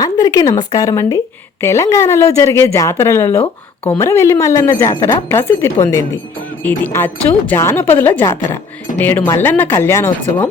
అందరికీ నమస్కారం అండి. తెలంగాణలో జరిగే జాతరలలో కొమరవెల్లి మల్లన్న జాతర ప్రసిద్ధి పొందింది. ఇది అచ్చు జానపదుల జాతర. నేడు మల్లన్న కళ్యాణోత్సవం.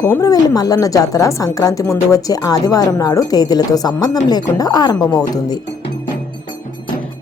కోమరవెల్లి మల్లన్న జాతర సంక్రాంతి ముందు వచ్చే ఆదివారం నాడు తేదీలతో సంబంధం లేకుండా ఆరంభమవుతుంది.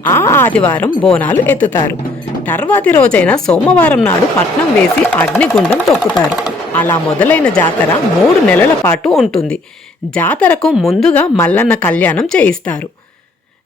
ఆ ఆదివారం బోనాలు ఎత్తుతారు. తర్వాతి రోజైన సోమవారం నాడు పట్నం వేసి అగ్నిగుండం తొక్కుతారు. అలా మొదలైన జాతర మూడు నెలల పాటు ఉంటుంది. జాతరకు ముందుగా మల్లన్న కళ్యాణం చేయిస్తారు.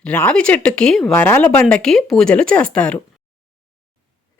రావి చెట్టుకి వరాల బండకి పూజలు చేస్తారు.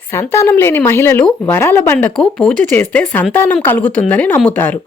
సంతానం లేని మహిళలు వరాల బండకు పూజ చేస్తే సంతానం కలుగుతుందని నమ్ముతారు.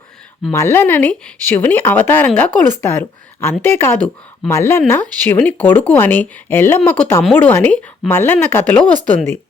మల్లన్నని శివుని అవతారంగా కొలుస్తారు. అంతేకాదు మల్లన్న శివుని కొడుకు అని ఎల్లమ్మకు తమ్ముడు అని మల్లన్న కథలో వస్తుంది.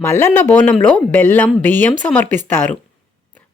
మల్లన్న బోనంలో బెల్లం బియ్యం సమర్పిస్తారు.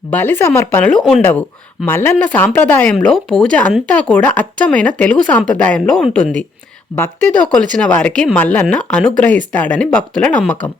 బలి సమర్పణలు ఉండవు. మల్లన్న సాంప్రదాయంలో పూజ అంతా కూడా అచ్చమైన తెలుగు సాంప్రదాయంలో ఉంటుంది. భక్తితో కొలిచిన వారికి మల్లన్న అనుగ్రహిస్తాడని భక్తుల నమ్మకం.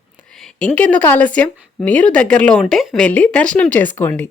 ఇంకెందుకు ఆలస్యం? మీరు దగ్గరలో ఉంటే వెళ్ళి దర్శనం చేసుకోండి.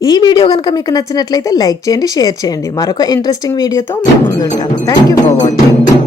ఈ వీడియో కనుక మీకు నచ్చినట్లయితే లైక్ చేయండి షేర్ చేయండి. మరొక ఇంట్రెస్టింగ్ వీడియోతో మేము ముందుంటాను థ్యాంక్ యూ ఫర్ వాచింగ్